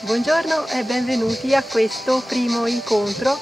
Buongiorno e benvenuti a questo primo incontro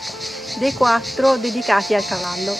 dei quattro dedicati al cavallo.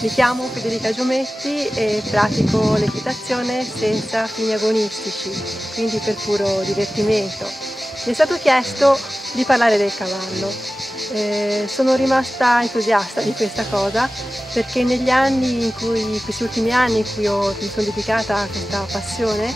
Mi chiamo Federica Giometti e pratico l'equitazione senza fini agonistici, quindi per puro divertimento. Mi è stato chiesto di parlare del cavallo. Eh, sono rimasta entusiasta di questa cosa perché negli anni in cui, questi ultimi anni in cui ho, mi sono dedicata a questa passione,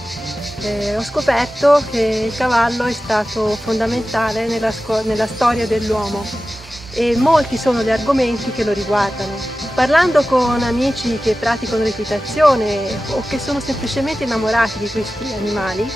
eh, ho scoperto che il cavallo è stato fondamentale nella, nella storia dell'uomo e molti sono gli argomenti che lo riguardano. Parlando con amici che praticano l'equitazione o che sono semplicemente innamorati di questi animali,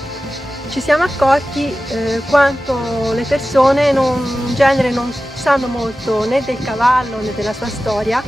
ci siamo accorti eh, quanto le persone non, in genere non sanno molto né del cavallo né della sua storia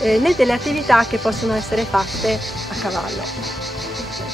eh, né delle attività che possono essere fatte a cavallo.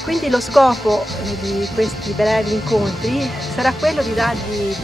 Quindi lo scopo eh, di questi brevi incontri sarà quello di dargli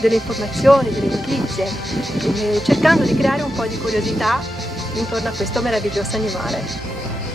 delle informazioni, delle notizie, eh, cercando di creare un po' di curiosità intorno a questo meraviglioso animale.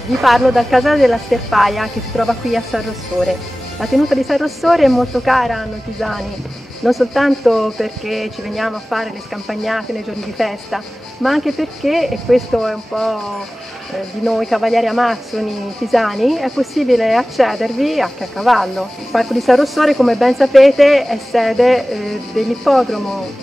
Vi parlo dal casale della Sterpaia che si trova qui a San Rossore. La tenuta di San Rossore è molto cara a noi pisani, non soltanto perché ci veniamo a fare le scampagnate nei giorni di festa, ma anche perché, e questo è un po' eh, di noi cavalieri amazzoni pisani, è possibile accedervi anche a cavallo. Il Parco di San Rossore, come ben sapete, è sede eh, dell'ippodromo,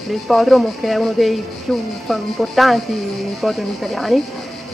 dell'ippodromo che è uno dei più importanti ippodromi italiani,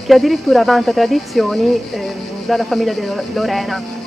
che addirittura vanta tradizioni eh, dalla famiglia di Lorena.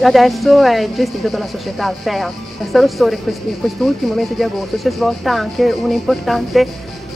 Adesso è gestito dalla società Alfea. A San Rossore in quest'ultimo mese di agosto si è svolta anche un'importante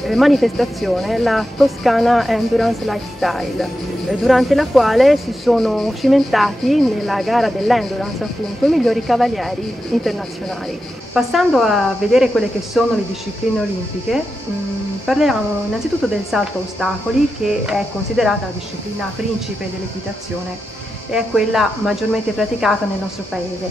eh, manifestazione, la Toscana Endurance Lifestyle, eh, durante la quale si sono cimentati nella gara dell'endurance appunto i migliori cavalieri internazionali. Passando a vedere quelle che sono le discipline olimpiche, mh, mm, parliamo innanzitutto del salto ostacoli che è considerata la disciplina principe dell'equitazione è quella maggiormente praticata nel nostro paese.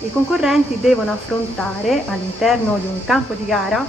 I concorrenti devono affrontare all'interno di un campo di gara,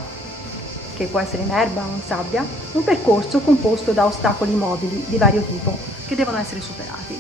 che può essere in erba o in sabbia, un percorso composto da ostacoli mobili di vario tipo che devono essere superati.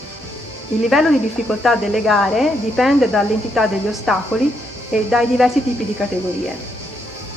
Il livello di difficoltà delle gare dipende dall'entità degli ostacoli e dai diversi tipi di categorie.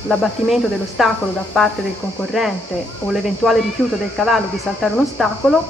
L'abbattimento dell'ostacolo da parte del concorrente o l'eventuale rifiuto del cavallo di saltare un ostacolo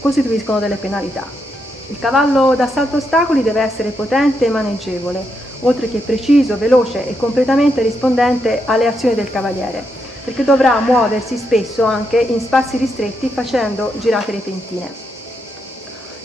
costituiscono delle penalità. Il cavallo da salto ostacoli deve essere potente e maneggevole, oltre che preciso, veloce e completamente rispondente alle azioni del cavaliere, perché dovrà muoversi spesso anche in spazi ristretti facendo girate repentine.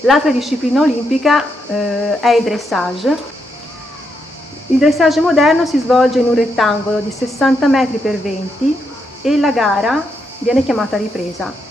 L'altra disciplina olimpica eh, è il dressage. Il dressage moderno si svolge in un rettangolo di 60 metri per 20 e la gara viene chiamata ripresa.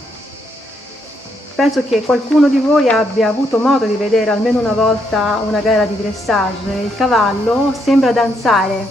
Penso che qualcuno di voi abbia avuto modo di vedere almeno una volta una gara di dressage. Il cavallo sembra danzare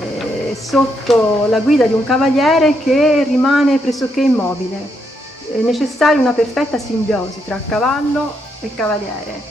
eh, sotto la guida di un cavaliere che rimane pressoché immobile. È necessaria una perfetta simbiosi tra cavallo e cavaliere.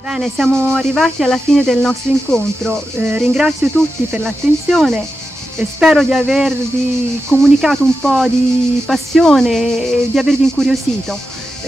Bene, siamo arrivati alla fine del nostro incontro. Eh, ringrazio tutti per l'attenzione spero di avervi comunicato un po' di passione e di avervi incuriosito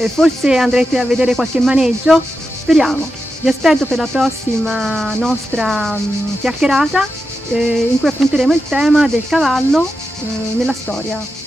forse andrete a vedere qualche maneggio, speriamo. Vi aspetto per la prossima nostra mm, chiacchierata in cui affronteremo il tema del cavallo eh, nella storia.